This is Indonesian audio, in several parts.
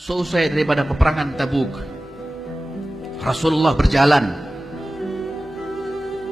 Seusai daripada peperangan Tabuk, Rasulullah berjalan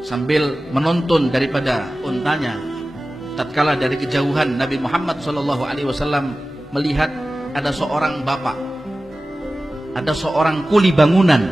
sambil menonton daripada untanya. Tatkala dari kejauhan Nabi Muhammad SAW melihat ada seorang bapak, ada seorang kuli bangunan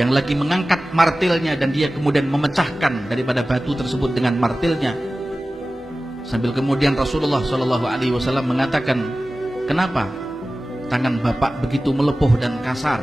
yang lagi mengangkat martilnya dan dia kemudian memecahkan daripada batu tersebut dengan martilnya. Sambil kemudian Rasulullah SAW mengatakan, kenapa Tangan bapak begitu melepuh dan kasar.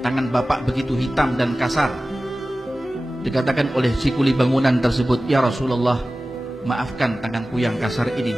Tangan bapak begitu hitam dan kasar. Dikatakan oleh si kuli bangunan tersebut, Ya Rasulullah, maafkan tanganku yang kasar ini.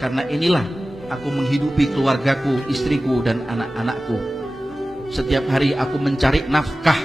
Karena inilah aku menghidupi keluargaku, istriku dan anak-anakku. Setiap hari aku mencari nafkah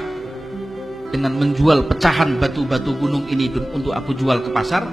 dengan menjual pecahan batu-batu gunung ini untuk aku jual ke pasar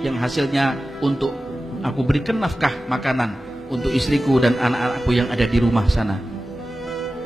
yang hasilnya untuk aku berikan nafkah makanan untuk istriku dan anak-anakku yang ada di rumah sana.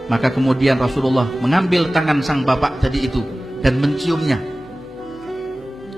Maka kemudian Rasulullah mengambil tangan sang bapak tadi itu dan menciumnya.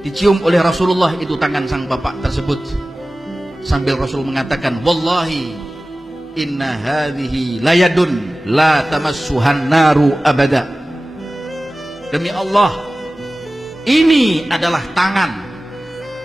Dicium oleh Rasulullah itu tangan sang bapak tersebut. Sambil Rasul mengatakan, "Wallahi inna hadhihi layadun la tamassuhan naru abada." Demi Allah, ini adalah tangan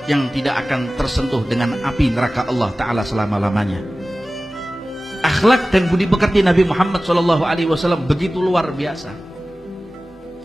yang tidak akan tersentuh dengan api neraka Allah Ta'ala selama-lamanya akhlak dan budi pekerti Nabi Muhammad Shallallahu Alaihi Wasallam begitu luar biasa.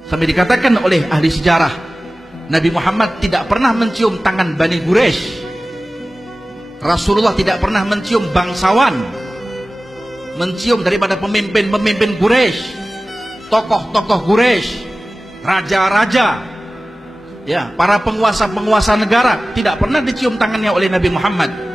Sampai dikatakan oleh ahli sejarah, Nabi Muhammad tidak pernah mencium tangan Bani Quraisy. Rasulullah tidak pernah mencium bangsawan, mencium daripada pemimpin-pemimpin Quraisy, tokoh-tokoh Quraisy, raja-raja, ya para penguasa-penguasa negara tidak pernah dicium tangannya oleh Nabi Muhammad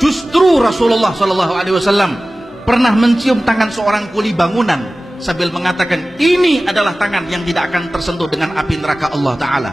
Justru Rasulullah Shallallahu Alaihi Wasallam pernah mencium tangan seorang kuli bangunan sambil mengatakan ini adalah tangan yang tidak akan tersentuh dengan api neraka Allah Taala.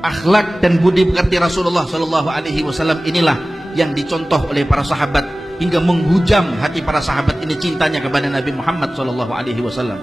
Akhlak dan budi pekerti Rasulullah Shallallahu Alaihi Wasallam inilah yang dicontoh oleh para sahabat hingga menghujam hati para sahabat ini cintanya kepada Nabi Muhammad Shallallahu Alaihi Wasallam.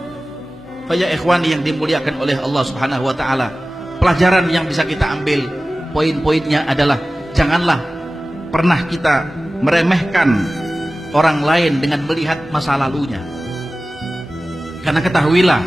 Faya ikhwani yang dimuliakan oleh Allah Subhanahu Wa Taala, pelajaran yang bisa kita ambil poin-poinnya adalah janganlah pernah kita meremehkan orang lain dengan melihat masa lalunya. Karena ketahuilah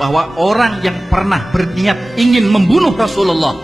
bahwa orang yang pernah berniat ingin membunuh Rasulullah,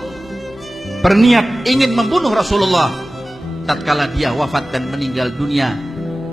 berniat ingin membunuh Rasulullah, tatkala dia wafat dan meninggal dunia,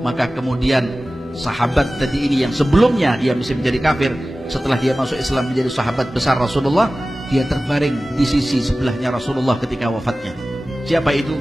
maka kemudian sahabat tadi ini yang sebelumnya dia bisa menjadi kafir, setelah dia masuk Islam menjadi sahabat besar Rasulullah, dia terbaring di sisi sebelahnya Rasulullah ketika wafatnya. Siapa itu?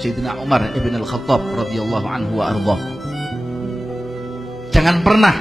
Sayyidina Umar ibn al-Khattab radhiyallahu anhu wa ardah. Jangan pernah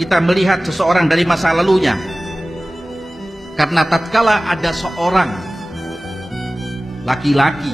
kita melihat seseorang dari masa lalunya. Karena tatkala ada seorang laki-laki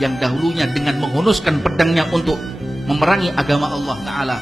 yang dahulunya dengan menghunuskan pedangnya untuk memerangi agama Allah Ta'ala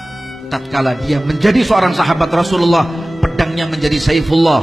tatkala dia menjadi seorang sahabat Rasulullah pedangnya menjadi Saifullah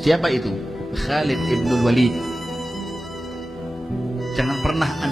siapa itu? Khalid ibn Walid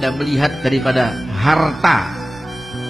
Anda melihat daripada harta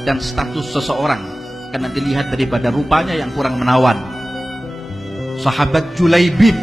dan status seseorang karena dilihat daripada rupanya yang kurang menawan. Sahabat Julaibib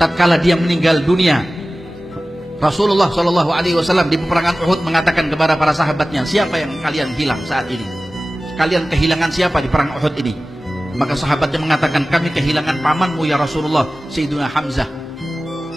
tatkala dia meninggal dunia Rasulullah Shallallahu Alaihi Wasallam di peperangan Uhud mengatakan kepada para sahabatnya siapa yang kalian hilang saat ini kalian kehilangan siapa di perang Uhud ini maka sahabatnya mengatakan kami kehilangan pamanmu ya Rasulullah Sayyidina Hamzah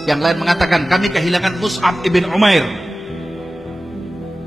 yang lain mengatakan kami kehilangan Mus'ab ibn Umair.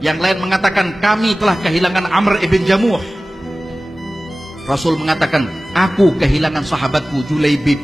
Yang lain mengatakan kami telah kehilangan Amr ibn Jamuh. Rasul mengatakan aku kehilangan sahabatku Julaibib.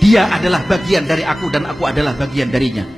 Dia adalah bagian dari aku dan aku adalah bagian darinya.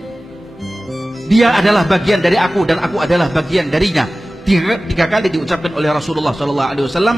Dia adalah bagian dari aku dan aku adalah bagian darinya. Tiga, tiga kali diucapkan oleh Rasulullah Sallallahu Alaihi Wasallam.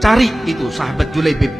Cari itu sahabat Julaibib.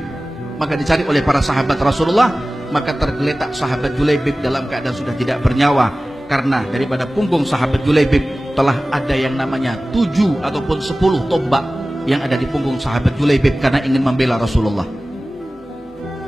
Maka dicari oleh para sahabat Rasulullah maka tergeletak sahabat Julaibib dalam keadaan sudah tidak bernyawa karena daripada punggung sahabat Julaibib telah ada yang namanya tujuh ataupun sepuluh tombak yang ada di punggung sahabat Julaibib karena ingin membela Rasulullah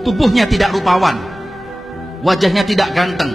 tubuhnya tidak rupawan wajahnya tidak ganteng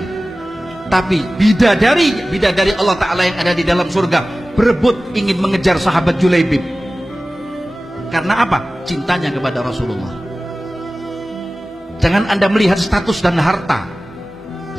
tapi bidadari bidadari Allah Ta'ala yang ada di dalam surga berebut ingin mengejar sahabat Julaibib karena apa? cintanya kepada Rasulullah Jangan Anda melihat status dan harta.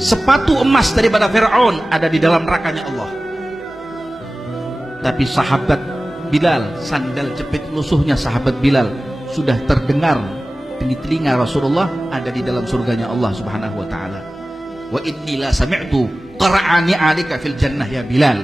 Sepatu emas daripada Fir'aun ada di dalam nerakanya Allah. tapi sahabat Bilal sandal jepit lusuhnya sahabat Bilal sudah terdengar di telinga Rasulullah ada di dalam surganya Allah Subhanahu wa taala. Wa inni la sami'tu qara'ani 'alika fil jannah ya Bilal.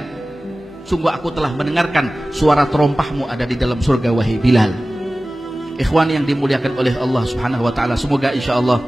Sungguh aku telah mendengarkan suara terompahmu ada di dalam surga wahai Bilal. Ikhwan yang dimuliakan oleh Allah Subhanahu wa taala semoga insyaallah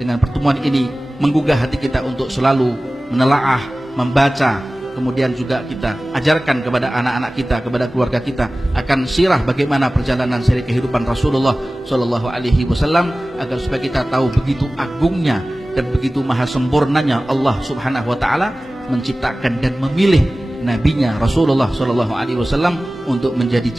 dengan pertemuan ini menggugah hati kita untuk selalu menelaah, membaca, kemudian juga kita ajarkan kepada anak-anak kita, kepada keluarga kita akan sirah bagaimana perjalanan seri kehidupan Rasulullah Shallallahu Alaihi Wasallam agar supaya kita tahu begitu agungnya dan begitu maha sempurnanya Allah Subhanahu Wa Taala menciptakan dan memilih nabinya Rasulullah Shallallahu Alaihi Wasallam untuk menjadi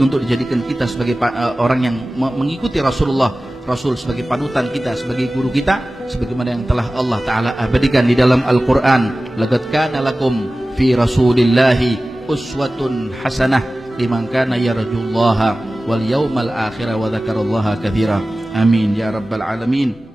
untuk dijadikan kita sebagai uh, orang yang mengikuti Rasulullah Rasul sebagai panutan kita, sebagai guru kita, sebagaimana yang telah Allah Ta'ala abadikan di dalam Al-Quran. Laqad kana lakum fi rasulillahi uswatun hasanah liman kana yarjullaha wal yawmal akhirah wa dzakarallaha katsira. Amin ya rabbal alamin.